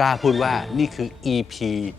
กล้าพูดว่านี่คือ EP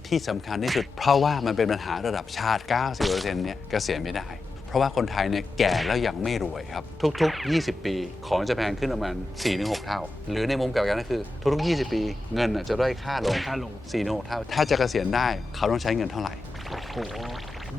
ที่สำคัญที่สุด เพราะว่ามันเป็นปัญหาระดับชาติ 90%เนี่ยเกษียณไม่ได้ เพราะว่าคนไทยเนี่ยแก่แล้วยังไม่รวยครับ ทุก ๆ 20 ปี ของจะแพงขึ้นประมาณ 4-6 เท่า หรือในมุมกลับกันก็คือ ทุก ๆ 20 ปีเงินน่ะจะด้อยค่าลงค่าลง 4-6 เท่า ถ้าจะเกษียณได้เขาต้องใช้เงินเท่าไหร่ โอ้โห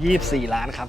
ยี่สิบสี่ล้านครับ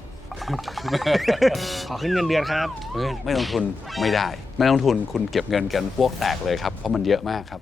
ขอขึ้นเงินเดือนครับ เฮ้ยไม่ลงทุนไม่ได้ ไม่ลงทุนคุณเก็บเงินกันพวกแตกเลยครับ เพราะมันเยอะมากครับ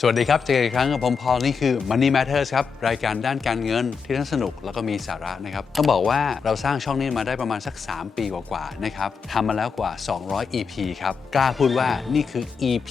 สวัสดีครับ เจอกันอีกครั้งกับผมพอลนี่คือ Money Matters ครับ รายการด้านการเงินที่ทั้งสนุกแล้วก็มีสาระนะครับ ต้องบอกว่าเราสร้างช่องนี้มาได้ประมาณสัก 3 ปีกว่าๆนะครับทำมาแล้วกว่า 200 EP ครับ กล้าพูดว่านี่คือ EP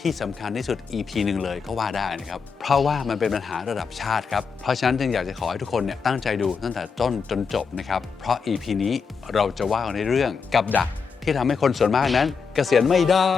ที่สำคัญที่สุด EP หนึ่งเลยก็ว่าได้นะครับ เพราะว่ามันเป็นปัญหาระดับชาติครับ เพราะฉะนั้นจึงอยากจะขอให้ทุกคนเนี่ยตั้งใจดูตั้งแต่ต้นจนจบนะครับเพราะ EP นี้เราจะว่ากันในเรื่องกับดักที่ทำให้คนส่วนมากนั้นเกษียณไม่ได้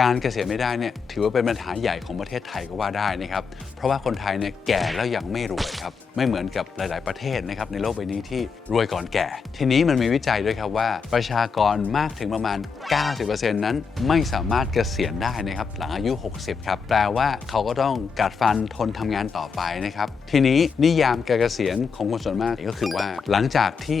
การเกษียณไม่ได้เนี่ยถือว่าเป็นปัญหาใหญ่ของประเทศไทยก็ว่าได้นะครับ เพราะว่าคนไทยเนี่ยแก่แล้วยังไม่รวยครับ ไม่เหมือนกับหลาย ๆ ประเทศนะครับในโลกใบนี้ที่รวยก่อนแก่ ทีนี้มันมีวิจัยด้วยครับว่าประชากรมากถึงประมาณ 90%นั้นไม่สามารถเกษียณได้นะครับหลังอายุ 60 ครับ แปลว่าเขาก็ต้องกัดฟันทนทำงานต่อไปนะครับ ทีนี้นิยามการเกษียณของคนส่วนมากก็คือว่า หลังจากที่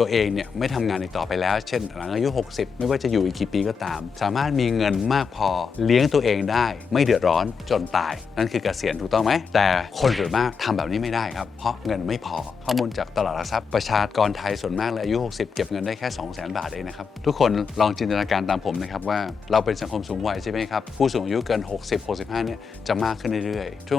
ตัวเองเนี่ยไม่ทำงานอีกต่อไปแล้ว เช่น หลังอายุ 60 ไม่ว่าจะอยู่อีกกี่ปีก็ตาม สามารถมีเงินมากพอเลี้ยงตัวเองได้ ไม่เดือดร้อนจนตาย นั่นคือเกษียณถูกต้องไหม แต่คนส่วนมากทำแบบนี้ไม่ได้ครับ เพราะเงินไม่พอ ข้อมูลจากตลาดหลักทรัพย์ประชากรไทยส่วนมากเลยอายุ 60 เก็บเงินได้แค่ 2 0 0 0 0 0 บาทเองนะครับ ทุกคนลองจินตนาการตามผมนะครับว่าเราเป็นสังคมสูงวัยใช่ไหมครับ ผู้สูงอายุเกิน 60 65เนี่ยจะมากขึ้นเรื่อยๆ ช่วง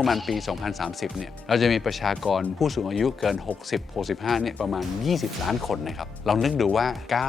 ประมาณปี 2030เนี่ยเราจะมีประชากรผู้สูงอายุเกิน 60 65เนี่ยประมาณ 20 ล้านคนนะครับลองนึกดูว่า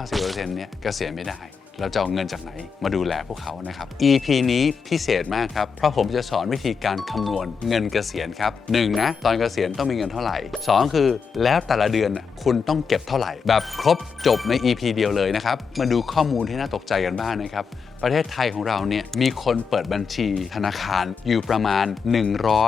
90%เนี่ยเกษียณไม่ได้ เราจะเอาเงินจากไหนมาดูแลพวกเขานะครับ EP นี้พิเศษมากครับ เพราะผมจะสอนวิธีการคำนวณเงินเกษียณครับหนึ่งนะตอนเกษียณต้องมีเงินเท่าไหร่สองคือแล้วแต่ละเดือนคุณต้องเก็บเท่าไหร่ แบบครบจบใน EP เดียวเลยนะครับ มาดูข้อมูลที่น่าตกใจกันบ้างนะครับ ประเทศไทยของเราเนี่ยมีคนเปิดบัญชีธนาคารอยู่ประมาณ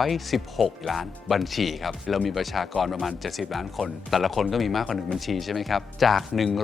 116 ล้านบัญชีครับ เรามีประชากรประมาณ 70 ล้านคน แต่ละคนก็มีมากกว่า 1 บัญชีใช่ไหมครับ จาก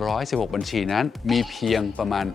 116 บัญชีนั้นมีเพียงประมาณ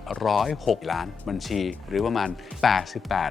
106 ล้านบัญชี หรือประมาณ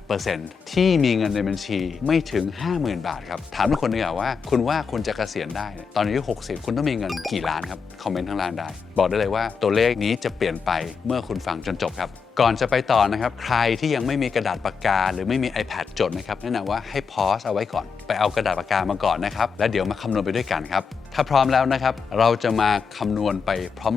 88%ที่มีเงินในบัญชีไม่ถึง 50,000 บาทครับ ถามทุกคนดีกว่าว่า คุณว่าคุณจะเกษียณได้ ตอนอายุ 60 คุณต้องมีเงินกี่ล้านครับ คอมเมนต์ข้างล่างได้ บอกได้เลยว่าตัวเลขนี้จะเปลี่ยนไปเมื่อคุณฟังจนจบครับก่อนจะไปต่อนะครับ ใครที่ยังไม่มีกระดาษปากกา หรือไม่มี iPad จดนะครับแนะนำว่าให้พอสเอาไว้ก่อน ไปเอากระดาษปากกามาก่อนนะครับ แล้วเดี๋ยวมาคำนวณไปด้วยกันครับ ถ้าพร้อมแล้วนะครับ เราจะมาคำนวณไป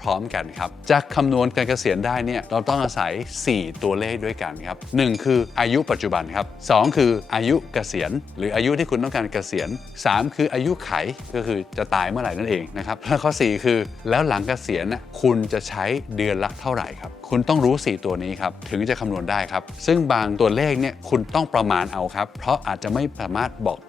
พร้อมๆกันครับ จากคำนวณการเกษียณได้เนี่ยเราต้องอาศัย 4 ตัวเลขด้วยกันครับ 1 คืออายุปัจจุบันครับ 2 คืออายุเกษียณ หรืออายุที่คุณต้องการเกษียณ 3 คืออายุไขก็คือจะตายเมื่อไหร่นั่นเองนะครับแล้วข้อ 4 คือแล้วหลังเกษียณน่ะคุณจะใช้เดือนละเท่าไหร่ครับคุณต้องรู้ 4 ตัวนี้ครับถึงจะคำนวณได้ครับ ซึ่งบางตัวเลขเนี่ยคุณต้องประมาณเอาครับเพราะอาจจะไม่สามารถบอกเ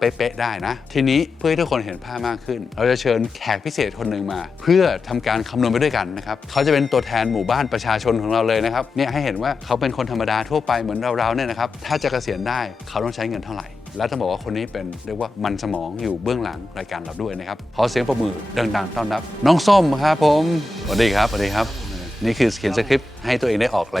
ป๊ะๆได้นะ ทีนี้เพื่อให้ทุกคนเห็นภาพมากขึ้น เราจะชิญแขกพิเศษคนหนึ่งมา เพื่อทำการคำนวณไปด้วยกันนะครับเขาจะเป็นตัวแทนหมู่บ้านประชาชนของเราเลยนะครับเนี่ยให้เห็นว่าเขาเป็นคนธรรมดาทั่วไปเหมือนเราๆเนี่ยนะครับถ้าจะเกษียณได้เขาต้องใช้เงินเท่าไหร่และต้องบอกว่าคนนี้เป็นเรียกว่ามันสมองอยู่เบื้องหลังรายการเราด้วยนะครับขอเสียงประมือดังๆต้อนรับ น้องส้มครับผมสวัสดีครับสวัสดีครับ นี่คือเขียนสคริปต์ให้ตัวเองได้ออกร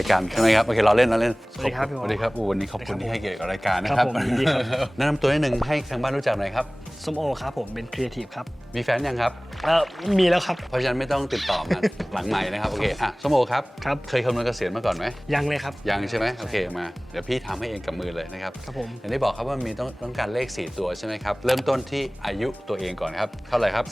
ายการใช่ไหมครับโอเคเราเล่นเราเล่นสวัสดีครับพี่สวอวัสดีครับโอ้วันนี้ขอบคุณสวัสดีที่ครับให้เกียรติกับรายการนะคครัรับบผมยินดีครับแนะนำตัวนิดนึงให้ทางบ้านรู้จักหน่อยครับส้มโอครับผมเป็นครีเอทีฟครับมีแฟนยังครับเออมีแล้วครับเพราะฉะนั้นไม่ต้องติดต่อมาหลังใหม่นะครับโอเคอะสมโอครับครับเคยคำนวณเกษียณมาก่อนไหมยังเลยครับยังใช่ไหมโอเคมาเดี๋ยวพี่ทำให้เองกับมือเลยนะครับครับผมอย่างที่บอกครับว่ามีต้องต้องการเลข 4 ตัวใช่ไหมครับเริ่มต้นที่อายุตัวเองก่อนครับเท่าไหร่ครับ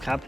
30 ครับ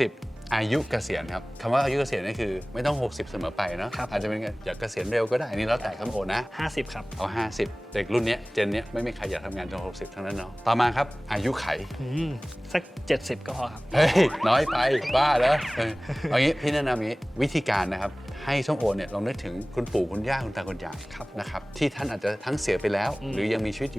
30 อายุเกษียณครับคำว่าอายุเกษียณนี่คือไม่ต้อง 60 เสมอไปเนาะครับ อาจจะเป็นอยากเกษียณเร็วก็ได้อันนี่แล้วแต่ครับโอนะ 50 ครับ เอา 50 เด็กรุ่นเนี้ยเจนเนี้ยไม่มีใครอยากทำงานจน60 ทั้งนั้นเนาะต่อมาครับ อายุไข อืมสัก 70 ก็พอครับ เฮ้ย น้อยไปบ้าแล้วเออเอางี้พี่แนะนำอย่างนี้วิธีการนะครับ ให้ส้มโอเนี่ยลองนึกถึงคุณปู่คุณย่าคุณตาคุณยายครับนะครับที่ท่านอาจจะทั้งเสียไปแล้วอืมหรือยังมีชีวิตอ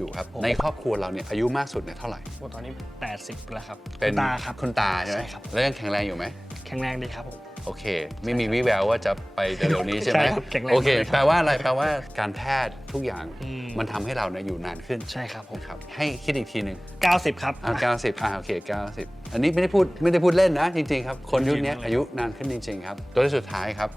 ยู่ครับโอ้ในครอบครัวเราเนี่ยอายุมากสุดเนี่ยเท่าไหร่โอ้ตอนนี้ 80 แล้วครับเป็นคุณตาครับคุณตาใช่ไหมใช่ครับ แล้วยังแข็งแรงอยู่ไหมแข็งแรงดีครับผม โอเค ไม่มีวิแววว่าจะไปเร็วๆนี้ใช่ไหมใช่ครับแข็งแรงโอเค มากเลยครับแปลว่าอะไรแปลว่าการแพทย์ทุกอย่างอืม มันทำให้เราเนี่ยอยู่นานขึ้นใช่ครับผมครับให้คิดอีกทีหนึ่ง 90 ครับ อ่า90อ่าโอเค90อันนี้ไม่ได้พูดไม่ได้พูดเล่นนะจริงๆครับ คนยุคเนี้ยจริงๆ อายุนานขึ้นจริงๆครับ ตัวที่สุดท้ายครับ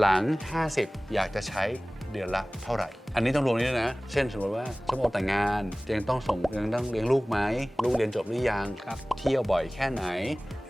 หลัง 50 อยากจะใช้เดือนละเท่าไหร่ อันนี้ต้องรวมนี้ด้วยนะ เช่นสมมติว่าชั่วโมงแต่งงานยังต้องส่งยังต้องเลี้ยงลูกไหมลูกเรียนจบหรือยัง ครับ เที่ยวบ่อยแค่ไหน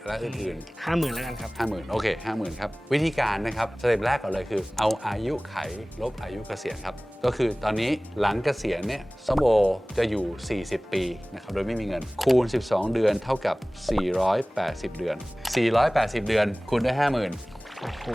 และอื่นๆห้าหมื่นแล้วกันครับห้าหมื่นโอเคห้าหมื่นครับ วิธีการนะครับสเต็ปแรกก่อนเลยคือ เอาอายุไขลบอายุเกษียณครับ ก็คือตอนนี้หลังเกษียณเนี่ยสมโอจะอยู่ 40 ปีนะครับโดยไม่มีเงิน คูณ 12 เดือนเท่ากับ 480 เดือน 480 เดือนคูณด้วย 50,000 โอ้โห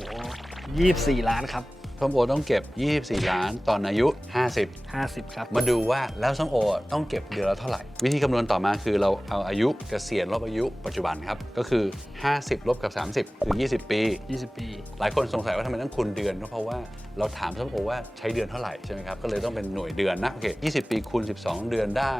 24ล้านครับ ส้มโอต้องเก็บ 24 ล้านตอนอายุ 50 50 ครับ มาดูว่าแล้วส้มโอต้องเก็บเดือนละเท่าไหร่ วิธีคำนวณต่อมาคือเราเอาอายุเกษียณลบอายุปัจจุบันครับ ก็คือ 50 ลบกับ 30 คือ 20 ปี 20 ปี หลายคนสงสัยว่าทำไมต้องคูณเดือนก็เพราะว่าเราถามส้มโอว่าใช้เดือนเท่าไหร่ใช่ไหมครับ ก็เลยต้องเป็นหน่วยเดือนนะโอเค 20 ปีคูณ 12 เดือนได้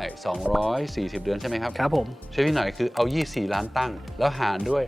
240 เดือนใช่ไหมครับ ครับผม ใช้พี่หน่อยคือเอา 24 ล้านตั้ง แล้วหารด้วย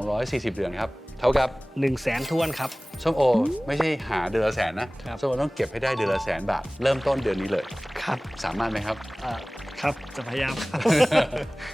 240 เดือนครับ เท่ากับ 1 0 0 0 0แสนทวนครับ ส้มโอไม่ใช่หาเดือนละแสนนะครับ ส้มโอต้องเก็บให้ได้เดือนละแสนบาท เริ่มต้นเดือนนี้เลย ครับ สามารถไหมครับ เอ่อ ครับ จะพยายามครับ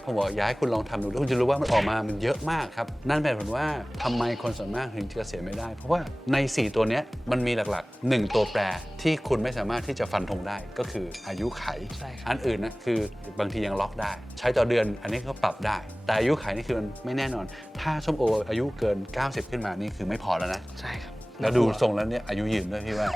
ผมบอกย้ายคุณลองทำดูแล้วคุณจะรู้ว่ามันออกมามันเยอะมากครับ นั่นเป็นผลว่าทำไมคนส่วนมากถึงจะเกษียณไม่ได้ เพราะว่าใน 4 ตัวเนี้ยมันมีหลักๆ 1 ตัวแปรที่คุณไม่สามารถที่จะฟันธงได้ก็คืออายุไข ใช่ครับ อันอื่นนะคือบางทียังล็อกได้ ใช้ต่อเดือนอันนี้ก็ปรับได้ แต่อายุไขนี่คือมันไม่แน่นอน ถ้าส้มโออายุเกิน 90 ขึ้นมานี่คือไม่พอแล้วนะ ใช่ครับ แล้วดูทรงแล้วเนี่ยอายุยืนด้วยพี่ว่า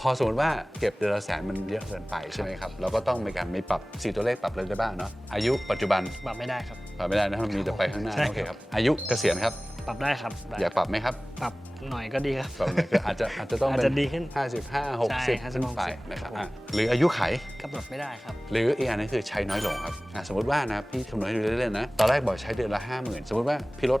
พอสมมติว่าเก็บเดือนละแสนมันเยอะเกินไปใช่ไหมครับเราก็ต้องมีการไม่ปรับสี่ตัวเลขปรับเลยได้บ้างเนาะอายุปัจจุบันปรับไม่ได้ครับ ปรับไม่ได้นะมันมีแต่ไปข้างหน้าใช่ โอเคครับอายุเกษียณครับ ปรับได้ครับได้อยากปรับไหมครับปรับหน่อยก็ดีครับ ปรับหน่อยก็อาจจะอาจจะต้องอาจเป็นจะดีขึ้น55 ใช่60 50ขึ้นไป60นะครับครับอะหรืออายุไข กำหนดไม่ได้ครับ หรืออีกอันนึงคือใช้น้อยลงครับอะสมมติว่านะพี่คำนวณให้ดูเล่นๆนะ ตอนแรกบอกใช้เดือนละ 50,000 สมมติว่าพี่ลด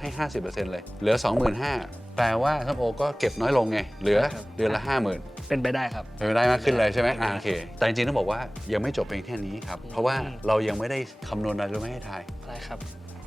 ให้ 50%เลย เหลือ 25,000 แปลว่าส้มโอก็เก็บน้อยลงไง เหลือครับ เดือนละ 50,000 เป็นไปได้ครับ เป็นไปได้มากขึ้นเลยใช่ไหมเป็นไปอ่าได้โอเค แต่จริงๆต้องบอกว่ายังไม่จบเพียงแค่นี้ครับ เพราะว่าอืมเรายังไม่ได้คำนวณอะไรรู้ไหมให้ทายอะไรครับ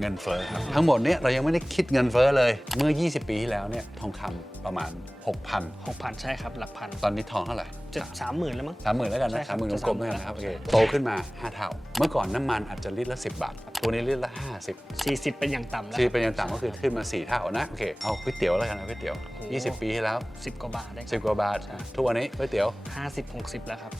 เงินเฟ้อครับ ทั้งหมดเนี่ยเรายังไม่ได้คิดเงินเฟ้อเลย เมื่อ 20 ปีที่แล้วเนี่ยทองคำประมาณ 6,000 6,000 ใช่ครับ หลักพัน ตอนนี้ทองเท่าไหร่ จะสามหมื่นแล้วมั้ง สามหมื่นแล้วกันใช่นะครัสามบหมื่นจะกลมๆแล้วกันนะครับโอเค30,000โตขึ้นมา 5 เท่า เมื่อก่อนน้ำมันอาจจะลิตรละ 10 บาท ตัวนี้ลิตรละ 50 40เป็นอย่างต่ำแล้ว ที่เป็นอยังต่ำก็คือขึ้นมา 4 เท่านะโอเคเอาก๋วยเตี๋ยวแล้วกันเอาก๋วยเตี๋ยว โอ้โห 20 ปีที่แล้ว10กว่าบาทได้10 กว่าบาท ทุกวันนี้ก๋วยเตี๋ยว50 60แล้วครับ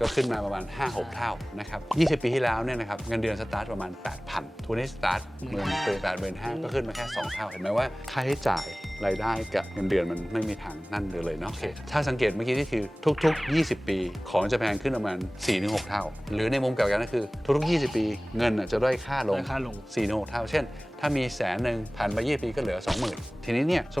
ก็ขึ้นมาประมาณ 5-6 เท่านะครับ20 ปีที่แล้วเนี่ยนะครับเงินเดือนสตาร์ทประมาณ 8,000ทุนนี้สตาร์ทหมื่นเปแปดหมื่นห้าก็ขึ้นมาแค่ 2 เท่า เห็นไหมว่าค่าใช้จ่าย รายได้กับเงินเดือนมันไม่มีทางนั่นเลยเนาะโอเคถ้าสังเกตเมื่อกี้นี่คือทุก ๆ 20 ปี ของจะแพงขึ้นประมาณ 4-6 เท่า หรือในมุมกลับกันก็คือทุกๆ 20 ปี เงินน่ะจะด้อยค่าลงด้อยค่าลง4-6 เท่า เช่น ถ้ามีแสนหนึ่งผ่านไป20ปีก็เหลือ 20,000 ทีนี้เนี่ยสม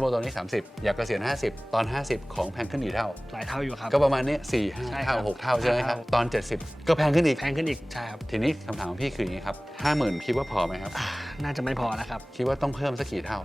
มติตอนนี้ 30 อยากเกษียณ 50 ตอน 50 ของแพงขึ้นอีกเท่า หลายเท่าอยู่ครับ ก็ประมาณนี้สี่ใช่ห้าครัเท่าบหกเท่าใช่ไหมครับห้าเท่าตอน 70 ก็แพงขึ้นอีกแพงขึ้นอีกใช่ครับทีนี้คำถามของพี่คืออย่างนี้ครับห้าหมื่นคิดว่าพอไหมครับอ่าน่าจะไม่พอนะครับคิดว่าต้องเพิ่มสักกี่เท่า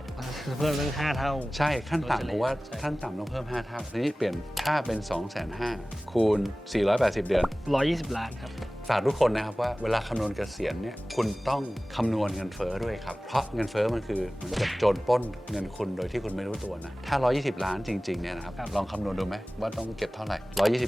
เพิ่มเรื่อง5เท่าใช่ขั้นโดยเฉต่ำลี่ยผมว่าใช่ขั้นต่ำต้องเพิ่ม 5 เท่าทีนี้เปลี่ยนถ้าเป็น 2 5 0 0 0คูณ 480 เดือน 120 ล้านครับ ฝากทุกคนนะครับว่าเวลาคำนวณเกษียณเนี่ยคุณต้องคำนวณเงินเฟ้อด้วยครับ เพราะเงินเฟ้อมันคือเหมือนกับโจรปล้นเงินคุณโดยที่คุณไม่รู้ตัวนะ ถ้า 120 ล้านจริงๆเนี่ยนะครับครับลองคำนวณดูไหมว่าต้องเก็บเท่าไหร่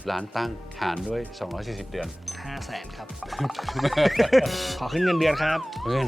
120 ล้านตั้งหารด้วย 240 เดือน5แสนครับ ขอขึ้นเงินเดือนครับ เพื่อ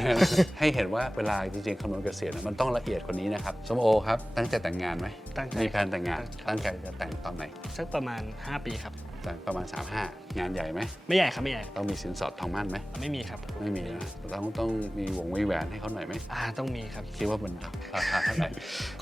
ให้เห็นว่าเวลาจริงๆคำนวณเกษียณน่ะมันต้องละเอียดกว่านี้นะครับสมโอครับตั้งใจแต่งงานไหมตั้งใจมีแผนแต่งงาน ตั้งใจ ตั้งใจจะแต่งตอนไหน สักประมาณ 5 ปีครับ แต่งประมาณ 35 งานใหญ่ไหมไม่ใหญ่ครับไม่ใหญ่ต้องมีสินสอดทองมั่นไหมไม่มีครับไม่มีนะต้องต้องมีวงวิแหวนให้เขาหน่อยไหมอ่าต้องมีครับคิดว่ามันราคาเท่าไหร่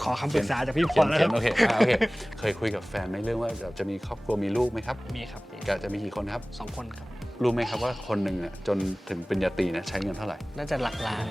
ขอคำปรึกษาจากพี่พเขียรนแล้วเขีคยรับนโอเคอ่าโอเคเคยคุยกับแฟนไหมเรื่องว่าจะมีครอบครัวมีลูกไหมครับมีครับมีก็จะมีกี่คนครับสองคนครับรู้ไหมครับว่าคนหนึ่งอะจนถึงปริญญาตรีเนี่ยใช้เงินเท่าไหร่ น่าจะหลักล้าน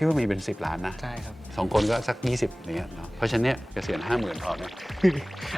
พี่ว่ามีเป็น 10 ล้านนะใช่ครับ สองคนก็สัก 20อย่างเงี้ยเนาะเพราะฉะนั้นเนี่ยเกษียณห้าหมื่นพอไหม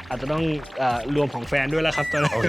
อาจจะต้องเอ่อรวมของแฟนด้วยแล้วครับตอนนี้โอเค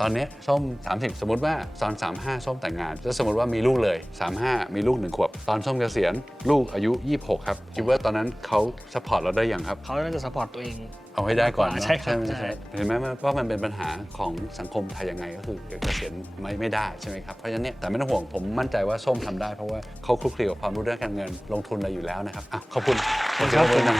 ตอนเนี้ยส้ม 30 สมมติว่าตอน 35 ส้มแต่งงานแล้วสมมติว่ามีลูกเลย 35 มีลูกหนึ่งขวบ ตอนส้มเกษียณลูกอายุ 26 ครับ คิดว่าตอนนั้นเขาสปอร์ตเราได้ยังครับ เขาน่าจะสปอร์ตตัวเอง เอาให้ได้ก่อนเนอะใช่ครับไหมใช่ ใช่เห็นไหมว่ามันเป็นปัญหาของสังคมไทยยังไงก็คือเกษียณไม่ไม่ได้ใช่ไหมครับเพราะฉะนั้นเนี่ยแต่ไม่ต้องห่วงผมมั่นใจว่าส้มทำได้เพราะว่าเขาคลุกคลีกับความรู้เรื่องการเงินลงทุนอะไรอยู่แล้วนะครับอะขอบคุณขอบคุณดัง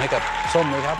ให้กับส้มเลยครับ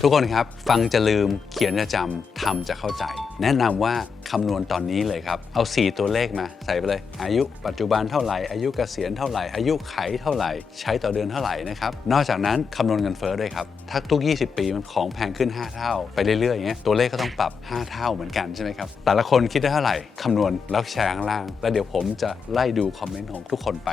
ทุกคนครับ ฟังจะลืมเขียนจะจำทำจะเข้าใจ แนะนำว่าคำนวณตอนนี้เลยครับ เอา 4 ตัวเลขมาใส่ไปเลย อายุปัจจุบันเท่าไหร่ อายุเกษียณเท่าไหร่ อายุไขเท่าไหร่ ใช้ต่อเดือนเท่าไหร่นะครับ นอกจากนั้นคำนวณเงินเฟ้อด้วยครับ ถ้าทุก 20 ปีมันของแพงขึ้น 5 เท่า ไปเรื่อยๆอย่างเงี้ย ตัวเลขก็ต้องปรับ 5 เท่าเหมือนกันใช่ไหมครับ แต่ละคนคิดได้เท่าไหร่คำนวณแล้วแชร์ข้างล่าง แล้วเดี๋ยวผมจะไล่ดูคอมเมนต์ของทุกคนไป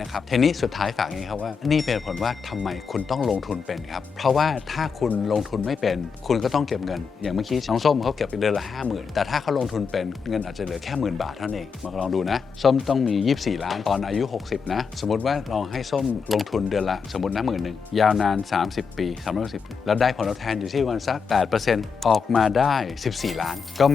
นะครับ ทีนี้สุดท้ายฝากองนี้ครับว่า นี่เป็นผลว่าทำไมคุณต้องลงทุนเป็นครับ เพราะว่าถ้าคุณลงทุนไม่เป็น คุณก็ต้องเก็บเงิน อย่างเมื่อกี้น้องส้มเขาเก็บไปเดือนละ 5 0,000แต่ถ้าเขาลงทุนเป็นเงินอาจจะเหลือแค่หมื่นบาทเท่านั้นเองมาลองดูนะ ส้มต้องมี 24 ล้านตอนอายุ 60 นะ สมมติว่าลองให้ส้มลงทุนเดือนละสมมตินะหมื่นหนึ่งยาวนาน 30 ปี360แล้วได้ผลตอบแทนอยู่ที่วันสัก 8%ออกมาได้ 14 ล้าน ก็ไ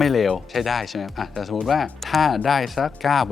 ม่เลวใช้ได้ใช่ไหมอะแต่สมมติว่าถ้าได้สัก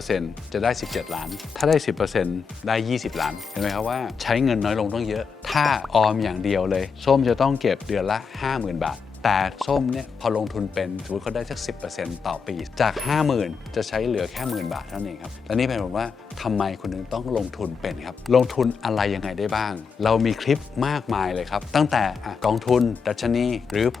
9%จะได้ 17 ล้าน ถ้าได้ 10%ได้ 20 ล้าน เห็นไหมครับว่าใช้เงินน้อยลงต้องเยอะ ถ้าออมอย่างเดียวเลย ส้มจะต้องเก็บเดือนละ 50,000 บาท แต่ส้มเนี่ยพอลงทุนเป็นสมมติเขาได้สัก 10%ต่อปี จาก 50,000 จะใช้เหลือแค่หมื่นบาทเท่านั้นเองครับ และนี่เป็นผมว่าทำไมคุณถึงต้องลงทุนเป็นครับ ลงทุนอะไรยังไงได้บ้าง เรามีคลิปมากมายเลยครับ ตั้งแต่อกองทุน ดัชนี หรือพ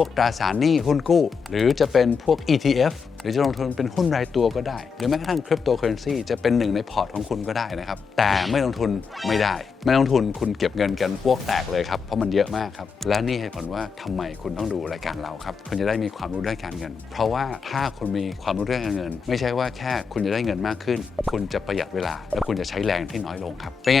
วกตราสารหนี้หุ้นกู้ หรือจะเป็นพวก ETF หรือจะลงทุนเป็นหุ้นรายตัวก็ได้ หรือแม้กระทั่งคริปโตเคอเรนซีจะเป็นหนึ่งในพอร์ตของคุณก็ได้นะครับ แต่ไม่ลงทุนไม่ได้ ไม่ลงทุนคุณเก็บเงินกันพวกแตกเลยครับ เพราะมันเยอะมากครับ และนี่เหตุผลว่าทำไมคุณต้องดูรายการเราครับ คุณจะได้มีความรู้เรื่องการเงิน เพราะว่าถ้าคุณมีความรู้เรื่องการเงิน ไม่ใช่ว่าแค่คุณจะได้เงินมากขึ้น คุณจะประหยัดเวลา และคุณจะใช้แรงที่น้อยลงครับ เป็นไ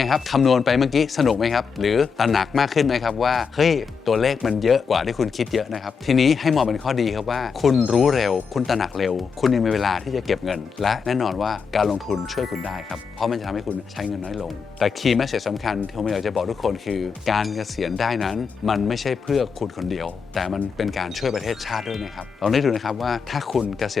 งครับคำนวณไปเมื่อกี้สนุกไหมครับ หรือตระหนักมากขึ้นไหมครับว่าเฮ้ยตัวเลขมันเยอะกว่าที่คุณคิดเยอะนะครับทีนี้ให้มองเป็นข้อดีครับว่า คุณรู้เร็ว คุณตระหนักเร็วคุณยังมีเวลาที่จะเก็บเงิน และแน่นอนว่าการลงทุนช่วยคุณได้ครับ เพราะมันจะทำให้คุณใช้เงินน้อยลง แต่คีย์แมสเซจสำคัญที่ผมอยากจะบอกทุกคนคือ การเกษียณได้นั้น มันไม่ใช่เพื่อคุณคนเดียว แต่มันเป็นการช่วยประเทศชาติด้วยนะครับลองได้ดูนะครับว่าถ้าคุณเกษี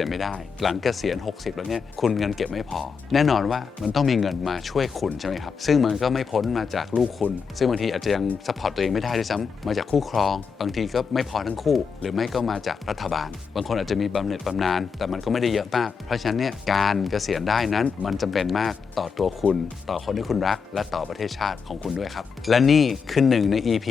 ยณไม่ได้ หลังเกษียณ 60 แล้วเนี่ยคุณเงินเก็บไม่พอ แน่นอนว่ามันต้องมีเงินมาช่วยคุณใช่ไหมครับซึ่งมันก็ไม่พ้นมาจากลูกคุณ ซึ่งบางทีอาจจะยังสปอร์ตตัวเองไม่ได้ด้วยซ้ำมาจากคู่ครอง บางทีก็ไม่พอทั้งคู่ หรือไม่ก็มาจากรัฐบาล บางคนอาจจะมีบำเหน็จบำนาญแต่มันก็ไม่ได้เยอะมาก เพราะฉะนั้นเนี่ยการเกษียณได้นั้นมันจำเป็นมากต่อตัวคุณ ต่อคนที่คุณรัก และต่อประเทศชาติของคุณด้วยครับ และนี่คือหนึ่งใน EP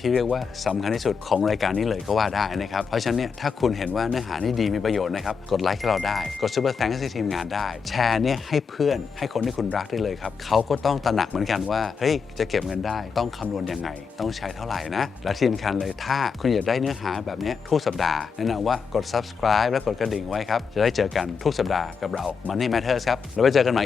ที่เรียกว่าสำคัญที่สุดของรายการนี้เลยก็ว่าได้นะครับ เพราะฉะนั้นเนี่ยถ้าคุณเห็นว่าเนื้อหานี่ดีมีประโยชน์นะครับ กดไลค์ให้เราได้ กด Super Thanks ให้ทีมงานได้ แชร์เนี่ยให้เพื่อนให้คนที่คุณรักได้เลยครับเขาก็ต้องตระหนักเหมือนกันว่าเฮ้ยจะเก็บเงินได้ต้องคำนวณยังไง ต้องใช้เท่าไหร่นะและที่สำคัญเลยถ้าคุณอยากได้เนื้อหาแบบนี้ทุกสัปดาห์แนะนำว่ากด subscribe และกดกระดิ่งไว้ครับจะได้เจอกันทุกสัปดาห์กับเรา Money Matters ครับแล้วไว้เจอกันใหม่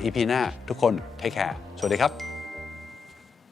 EP หน้าทุกคน take care สวัสดีครับ